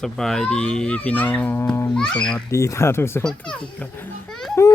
สบายดีพี่น้อง สวัสดีท่านผู้ชมทุกท่านฮู้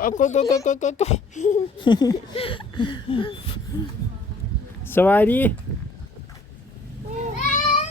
เอากดกดกดกดกดกดสบายดี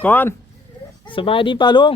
ก่อน สบายดีป่าลุง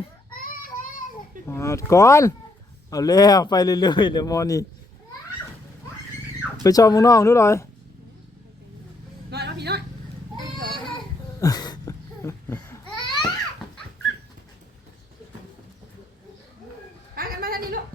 ก่อน เอาแล้วไปเรื่อยๆเดี๋ยวมอนี่ ไปชมมึงน้องดูหน่อย น้อยเอาพี่น้อยพากั นมาทางนี้ลูก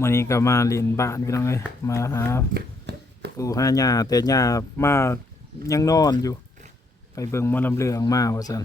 วันนี้ก็มาเรียนบ้านพี่น้องเลยมาหาปู่หาย่าแต่ย่ามายังนอนอยู่ ไปเบิ่งหมอลำเรืองมาว่าสัน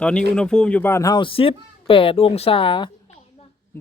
ตอนนี้อุณหภูมิอยู่บ้านเฮาสิบแปดองศา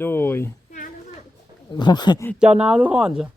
โดย เจ้าหนาวหรือร้อนจ้ะ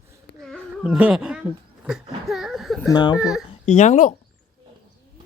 แน่หนาวปุ๊อีหยังลูก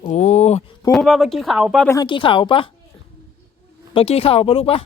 โอ้ผู้ป้าไปกี่ข่าวป้าไปหากี่ข่าวป้า ไปกี่ข่าวป้าลูกป้า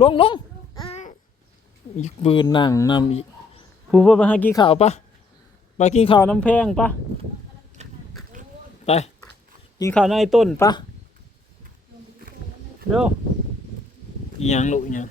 ลงลงอีกปืนนั่งนำอีกผู้ป้าไปหากี่ข่าวป้าไปกินข้าวน้ำแพงป้าไป กินข้าวในต้นป้าเร็วอีหยังลูกอีหยัง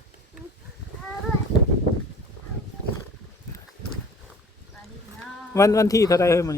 วันวันที่เท่าไรเฮ้ยมัน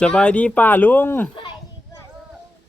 สบายดีป้าลุง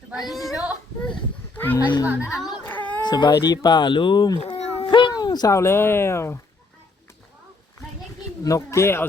สบายดีพี่ลูก อืม สบายดีป้าลุงเพิ่งเศร้าแล้ว นกแก้ว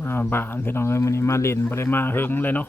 มาบ้านพี่น้องเลยมันนี้มาเล่นบ่ได้มาเฮงเลยเนาะ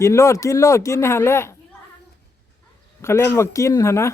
กินโลดกินโลดกินหันแหละเขาเล่นว่ากินหันนะ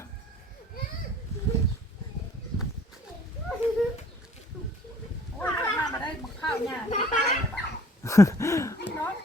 โอ้ยมามาได้บักข้าวเนี่ย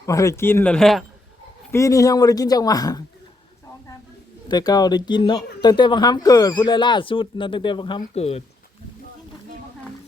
บ่ได้กินแล้วแหละปีนี้ยังบ่ได้กินจังหวะสองสาแต่เก่าได้กินเนาะตั้งแต่บางคำเกิดพุ่นลยล่าสุดนะตั้งแต่บางคำเกิด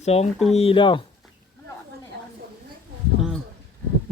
สองปีแล้ว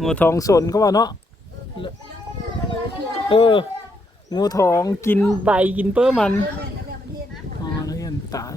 งูทองสนก็ว่าเนาะเอองูทองกินใบกินเปื้มันอ๋อแล้วยันตาย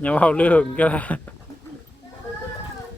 อย่าเอาเรื่องก็ได้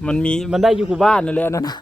มันมีมันได้อยู่กูบ้านนั่นแหละนั่นนะ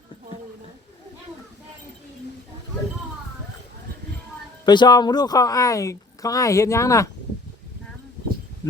ไปชมดูเขาอ้ายเขาอ้ายเห็นยังนะ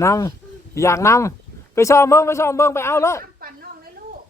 นำอยากนำไปชมเบิ้งไปชมเบิ้งไปเอาเลยปั่นน้องเลยลูก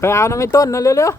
ไปเอาน้ำไม่ต้นนั่นเร็ว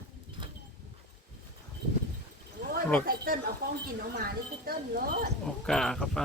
โอ้ยไปใส่เติ้ลเอาของกินออกมานี่คือเติ้ลรถๆโอกาเข้าไป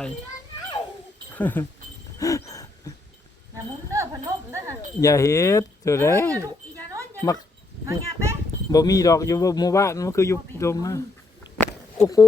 อย่ามุ้งเด้อพนมเด้อค่ะอย่าเฮ็ดเถอะเด้อย่าลูกอย่าน้อยอย่ามักมาหยาแป๊ะบ่มีดอกอยู่บ่หมู่บ้านมันคืออยู่ดมมาโอ้โห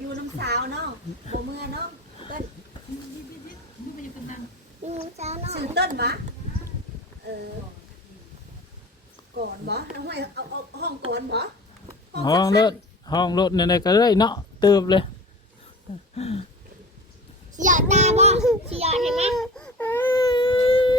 อยู่น้ำสาวเนาะบ่เมื่อเนาะเติ้ลงูเจ้าน้องสื่อเติ้ลวะเออก่อนบ่เอาไว้เอาเอาห้องก่อนบ่ห้องรถห้องรถนั่นๆก็เลยเนาะเติบเลย หยอดตาบ่หยอดเห็นไหม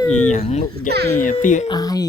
อีหยังลูกอย่าแอบตีอาย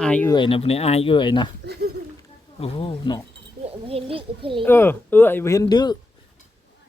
อายเอื่อยนะพวกนี้อายเอื่อยนะโอ้โหเนาะเหลือเห็นดื้อเพลีเออเอื้อยบ่เห็นดื้อ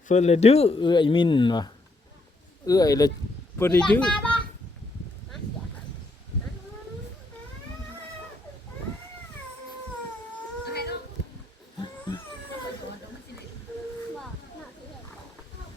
เพิ่นเลยดื้อเอื้อยมินว่ะเอื้อยเลยบ่ได้ดื้อ ตาบ่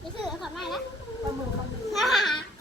ไม่ซื้อขอไม่นะฮ่าฮ่าโย่เท่าไทยเลยมาบ่นั่นนั่นนั่นนั่นนั่นนั่นนั่น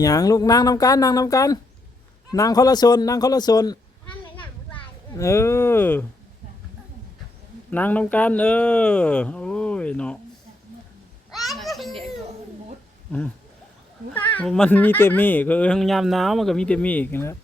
อย่างลูกนั่งนำกันนั่งนำกันนั่งคนละโซนนั่งคนละโซนเออนั่งนำกันเออ โอ้ยเนาะอืม มันมีแต่เมฆคือทั้งยามหนาวมันก็มีแต่เมฆนะ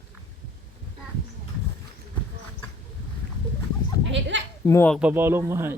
เฮ็ดเอ้ยหมวกปะบอลงมาให้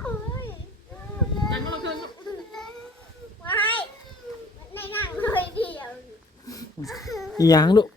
โอ้ยนั่งลงเพิ่นไม่ในหนังเลยเดียวอหย่างลูก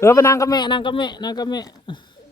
เออไปนั่งกับแม่นั่งกับแม่นั่งกับแม่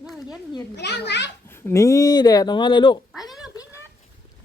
นั่งเย็นเย็นไปนั่งไว้นี่แดดออกมาเลยลูกไปเลยลูกพิงนะ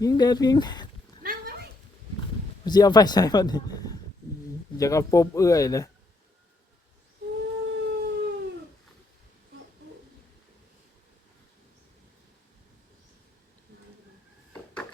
พิงแดดพิงนั่งไว้เสียไฟใส่มันนี่ อยากเอาปบเอื้อยเลย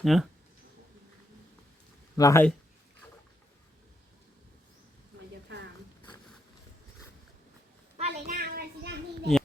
นะลายมันจะถามป้าเลยนั่งเลยสินั่งนี่เลย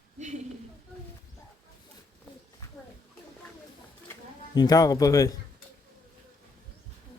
กินข้าวกับเปย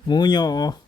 หมูหยอกิบดีจัง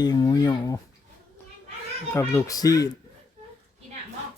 ปีหมูหยอกับลูกซีดกินอะบอก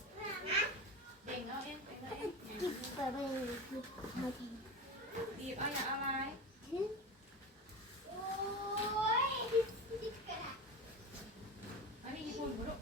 เด็กเอาเองเด็กเอาเองกิบเปิดไปเลยกิบเอากินบีบเอาอย่าเอาอะไรโอ้ยอันนี้ญี่ปุ่นบุรุษ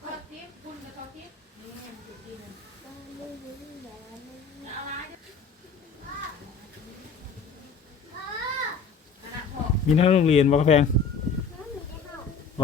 คนละทิพย์คุณกับเขาทิพย์นี่มันติดดีเลยอย่าเอาอะไรขนาดพอมีทั้งโรงเรียนบ่กแพง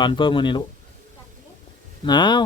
วานเพิ่มมือนี่ลูกหนาว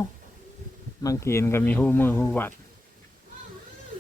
นังเขีนก็มีหูมือหูวัด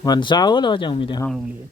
วันเสาร์เราจังมีแต่ห้องโรงเรียน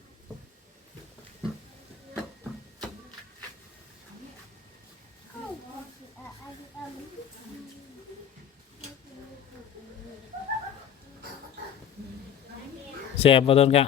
แซ่บบ่ต้นกะ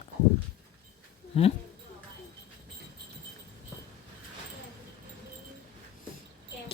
หึ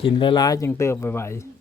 กินหลายๆจังเติบไหวๆ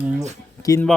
ยังลูกกินบ่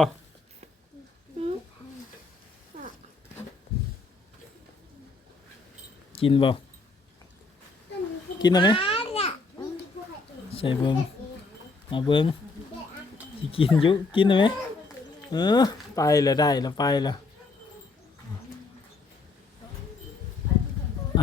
กินบ่กินได้ไหมใส่เบิ้งเอาเบิ้งกินยุกินได้ไหมเออไปแล้วได้แล้วไปแล้ว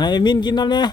ไอ้มินกินน้ำเนี่ย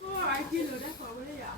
โอ้ยกินหรือได้ขอไม่ได้เหรอ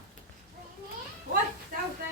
โอ้ยเจ้าเจ้า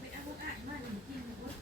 ไปเอาพวกอ่านมาหนึ่งกินโอ้ย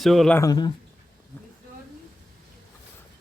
โซลัง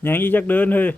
ยังอีกจักเดินเฮ้ย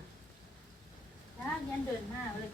จ้ายันเดินมาเลย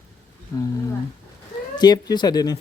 อืมเจ็บอยู่ใส่เดี๋ยวนี้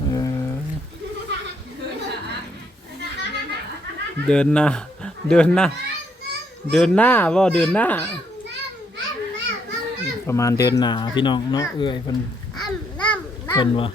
เออเดินหน้าเดินหน้าเดินหน้าว่าเดินหน้า ประมาณเดินหน้าพี่น้องเนาะเอ้ยเพิ่นเพิ่นว่า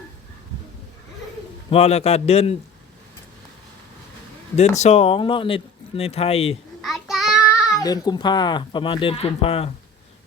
ว่าแล้วก็เดิน เดือนสองเนาะในในไทย อาจารย์เดือนกุมภาประมาณเดือนกุมภา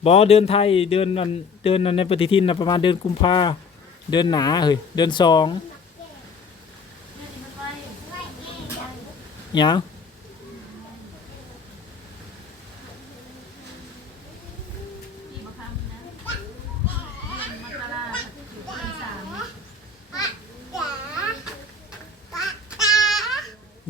บอเดือนไทยเดือนนั้นเดือนนั้นในปฏิทินนะประมาณเดือนกุมภาเดือนหนาเฮ้ยเดือนสองหยัง ปีมะขามนะมะกะลาอยู่เป็นสาม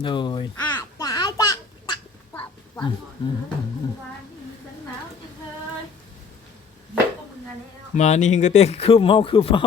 โดยอาจารย์จ้ะอืมานนี่ฉันหนาวจังเลยเดี๋ยวก็มึงกันแล้วมานี่หิงกระเตงคือเมาคือเมา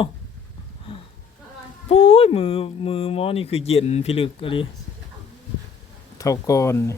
ปุ้ยมือมือหมอนี่คือเย็นพิลึกอะไรเท่าก่อนนี่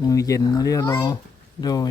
มือเย็นเรียกรอโดย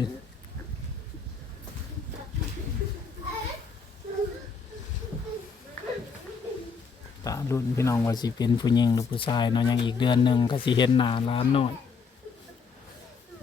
ตารุ่นพี่น้องว่าสิเป็นผู้หญิงหรือผู้ชายเนาะยังอีกเดือนหนึ่งก็สิเห็นหน้าร้านหน่อย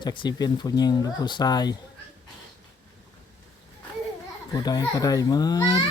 จักสิเป็นผู้หญิงหรือผู้ชาย ผู้ใดก็ได้หมด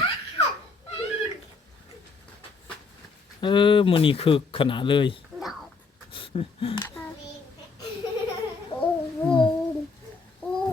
เออมือนี้คึกขนาดเลย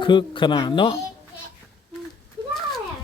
คึกขนาดเนาะ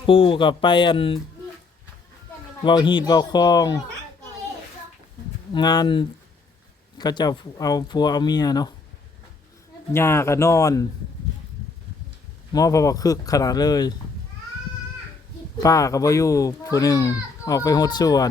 ปูกับไปอันเว้าฮีดเว้าคลอง งานก็จะเอาผัวเอาเมียเนาะยาก็นอนหมอพราะว่าคึกขนาดเลย ป้าก็บ่อยู่ผู้หนึ่งออกไปหดสวน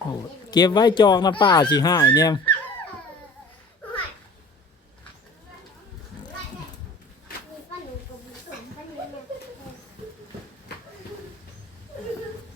โอ้เก็บไว้จองนะป้าสิห้าเนี่ย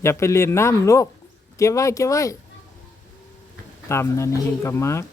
อย่าไปเรียนน้ำลูก เก็บไว้ เก็บไว้ ตำนั่นนี่กับมาก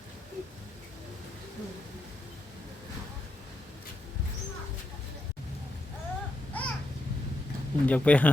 อยากไปหา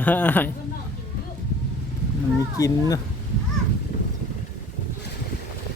มันมีกินนะ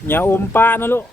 อย่าอมปลานะลูก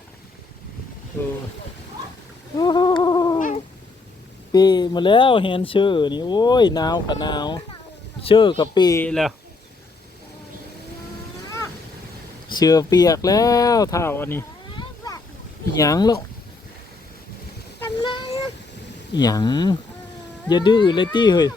ปีมาแล้วเห็นชื่อนี่ โอ้ยหนาวขะหนาว ชื่อกับปีแล้ว เชือเปียกแล้วเท่าอันนี้หยังลูกอิหยังอย่าดื้อเลยตี้เฮ้ย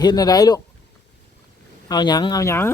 เห็นอะไรลูกเอาหยังเอาหยัง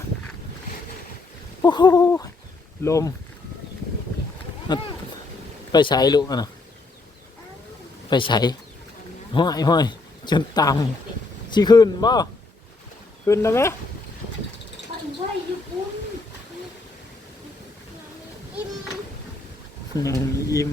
โอ้โหลมไปใช้ลูกอะนะไปใช้ห้อยห้อยจนตำชิขึ้นบ่ขึ้นแล้วไหม ยังมีอิ่ม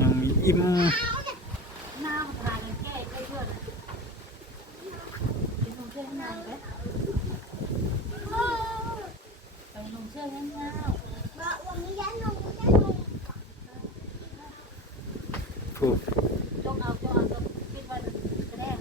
ยังมีอิ่มหน้าทานแก้ใกล้เพื่อนไปลงเชื่ยลงเชื่อให้นาย ผูก จงเอาจงเอาจงคิดว่าแสดง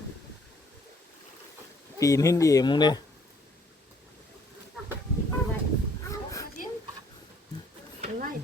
ปีนขึ้นดีมึงเด้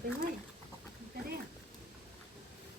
ไปไล่ไปไล่กระแดง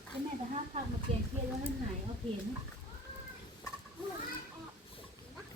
เป็นแม่แต่ห้าพักมาเกลียนเครียดแล้วให้หายเอาเพียน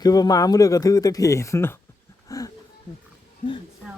คือประมาณมือเดือกระทือแต่เพนเนาะเช้า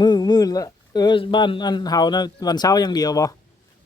มือมือละเออบ้านอันเฮานะวันเช้าอย่างเดียวบ่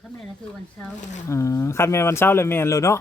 ข้าแม่นะคือวันเช้าเลยอืมคันแม่นวันเช้าเลยแม่นเลยเนาะ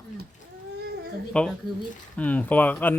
สวิตเพราะก็คือวิทย์อืมเพราะว่าอัน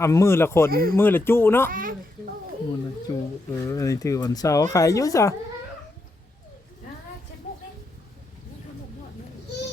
อันมือละคนมือละจุเนาะมือละจุเอออันนี้ถือวันเสาร์ขายอยุ่จ้ะ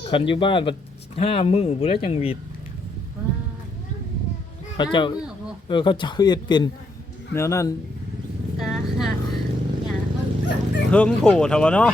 คันอยู่บ้านบัดห้ามือบุได้จังหวีดว่าเขาเจ้าเออเขาเจ้าเอ็ดเป็นแนวนั้นกาอย่าเอาเฮิงโผล่เถอะวะเนาะ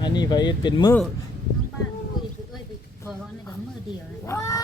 อันนี้เขาเอ็ดเป็นมือน้องบ้า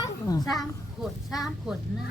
น คุยคือเอ้ยไปขอร้อนในกับมือเดียวเลยสามขวดสามขวดนะ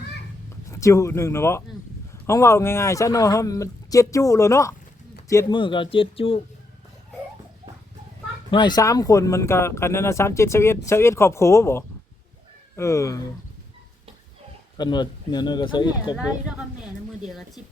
จุหนึ่งนะบ่อืมห้องเว่าง่ายๆซะเนาะครับมันเจ็ดจุเลยเนาะเจ็ดมือก็เจ็ดจุไม่สามคนมันก็กันนั้นนะสามเจ็ดสิบเอ็ดสิบเอ็ดขอบโคบ่เออกันว่าเนี่ยนะก็สิบแม่เอ็ดขอบโคไล่แล้วก็แม่นะมือเดียวก็ชิบ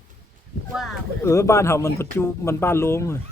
กว่าหมดเออบ้านเฮามันปัจจุมันบ้านโล่งเลย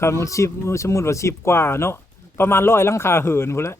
คันมันสิบสมมุติว่าสิบกว่าเนาะประมาณร้อยหลังคาเหินพุ่นแหละ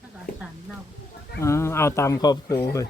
ถ้าก็สามเรา อ่าเอาตามครอบครัวเลย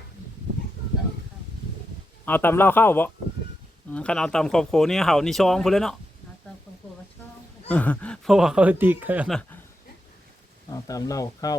เอาตามเล่าเข้าบ่อืมคันเอาตามครอบครัวนี่เฮานี่ช่องพุ่นเลยเนาะ เอาตัวคนโคก็ชอบเพราะว่าเขาติ๊กแค่นะเอาตามเล่าเข้า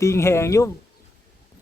ติงแหงอยุบ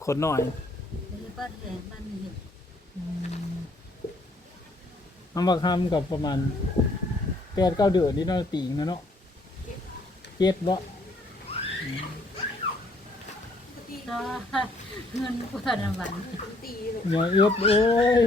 คนหน่อยที่บ้านแรงบ้านนี้น้ำมาคำกับประมาณ แปดเก้าเดือนนี่น่าจะติงนะเนาะเจ็ดบ่ก็เงินเพื่อนรางวัลอย่าเอ็ดเอ้ย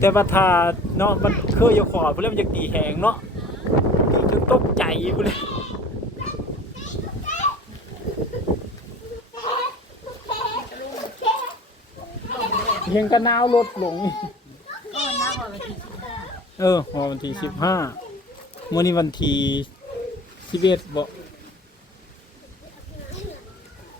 แต่ประธานเนาะมันเคยอยู่ขอดเพื่อนมันจะตีแหงเนาะถึงตกใจพุ่นเลยเพียงกระนาวลดลงก็นับว่าไปที่สิบห้า เออวันที่สิบห้ามื่อนี้วันที่สิบเอ็ดบ่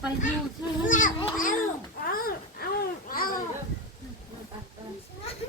ไปดูใช่ไหม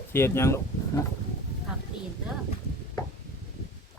เสียดยังลูกขับตีนเด้อ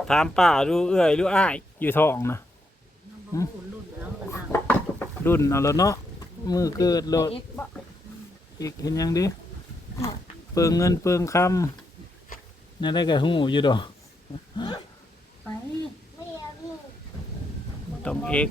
ถามป้าดูเอื้อยดูอ้าย อยู่ท้องนะรุ่นแล้วกระดังรุ่นเอาแล้วเนาะมือเกิดโลดอีกเห็นยังดิ เปิงเงินเปิงคำนั่นได้แก่บหูอยู่ดอกต้องเอก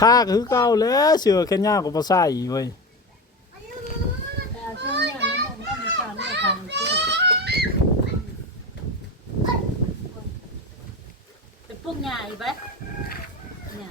ท่าคือเก่าแล้วเสือแค่ย่ากับภาษาอีเว้ย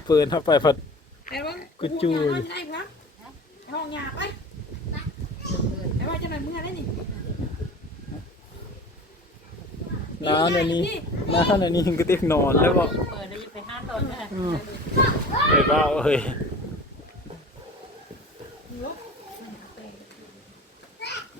เปิดเข้าไปผัดกระจุยห้องยาไป จะไปเมื่อได้นี่น้าในนี้น้าในนี้ก็เต็กนอนแล้วบอกเปิดแล้วจะไปห้าตอนเนี่ยอืมเอ้ยบ้าเอ้ย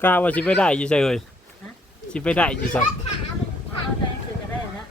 กล้าว่าสิไปได้อยู่ใช่เอ้ยสิไปได้อยู่ใช่เอาใจสื่อจะได้แล้ว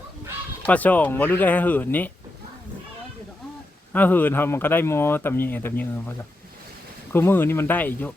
ปลาช่องบ่รู้ได้ให้หืนนี้เอาสื่อต้องอ้อถ้าหืนทำมันก็ได้มอตำเยตำเยพอจ้ะคือมือนี่มันได้อีกเยอะ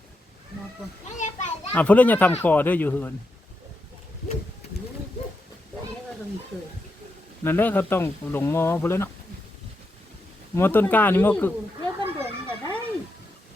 อะเพื่อนจะทำคอด้วยอยู่เกิดนั่นแหละเขาต้องหลงมอเพื่อนเนาะมอต้นกล้านี่มอคือเพื่อบันดงก็ได้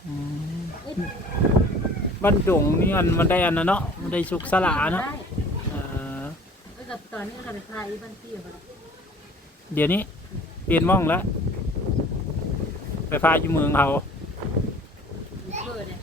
อืมบ้านดงนี่อันมันได้อันนั้นเนาะมันได้สุกสลาเนาะเออแล้วกับตอนนี้เราไปพาอีบันตี้มาแล้วเดี๋ยวนี้ เปลี่ยนหม่องแล้วไปพาอยู่เมืองเขาเปิดเนี่ย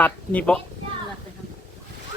ลัดนี่บ่หลับไป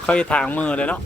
เขาจะทางมือเลยเนาะ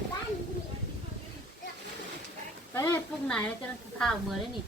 ไปเลยปลุกไหนแล้วจะข้าวมือได้นี่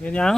เห็นยัง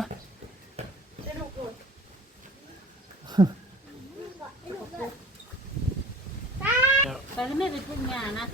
ไปแล้วไม่ไปปลุกงานนะ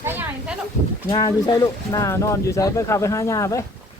ใช่ยังใช่หรอกหญ้าอยู่ใช่ลูกหน้านอนอยู่ใช่ไปเขับไปหาหญ้าไป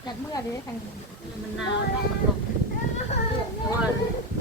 จากเมื่อเด้ทางมันหนาวต้องมันตกว่า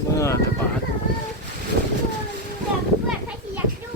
เมื่อแต่ปาดเดี๋ยวเพื่อนให้ที่อยากดู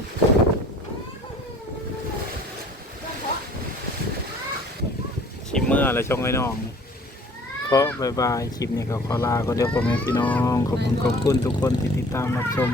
ชิม เมื่อแล้วชงไอ้น้องขอบายบายคลิปนี้ก็ขอลาก็เดียวพ่อแม่พี่น้องขอบคุณขอบคุณทุกคนที่ติดตามรับชม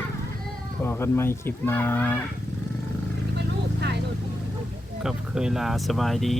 พอกันใหม่คลิปหน้ากับเคยลาสบายดี